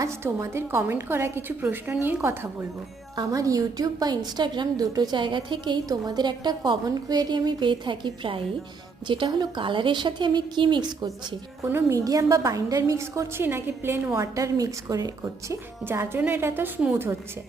আজ তোমাদের কমেন্ট করা কিছু প্রশ্ন নিয়ে কথা বলব। আমার ইউটিউব বা ইনস্টাগ্রাম দুটো জায়গা থেকেই তোমাদের একটা কমন কোয়েরি আমি পেয়ে থাকি প্রায়ই, যেটা হলো কালারের সাথে আমি কি মিক্স করছি? কোনো মিডিয়াম বা বাইন্ডার মিক্স করছি নাকি প্লেন ওয়াটার মিক্স করে করছি? যার জন্য এটা তো স্মুথ হচ্ছে।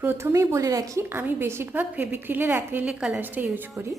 প্রথমেই বলে রাখি, আমি বেশিরভাগ ফেবিক্রিলের অ্যাক্রিলিক কালার্সটা ইউজ করি,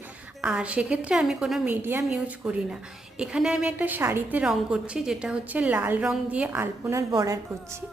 আর সেক্ষেত্রে আমি কোনো মিডিয়াম ইউজ করি না। এখানে আমি একটা শাড়িতে রং করছি, যেটা হচ্ছে লাল রং দিয়ে আলপনার বর্ডার করছি,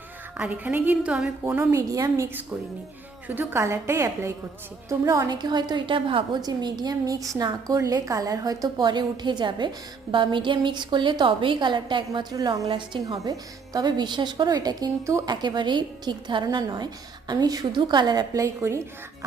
আর এখানে কিন্তু আমি কোনো মিডিয়াম মিক্স করিনি। শুধু কালারটাই অ্যাপ্লাই করছি। তোমরা অনেকে হয়তো এটা ভাবো যে মিডিয়াম মিক্স না করলে কালার হয়তো পরে উঠে যাবে বা মিডিয়াম মিক্স করলে তবেই কালারটা একমাত্র লং লাস্টিং হবে। তবে বিশ্বাস করো, এটা কিন্তু একেবারেই ঠিক ধারণা নয়। আমি শুধু কালার অ্যাপ্লাই করি,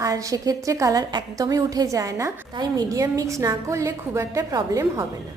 আর সেক্ষেত্রে কালার একদমই উঠে যায় না। তাই মিডিয়াম মিক্স না করলে খুব একটা প্রবলেম হবে না।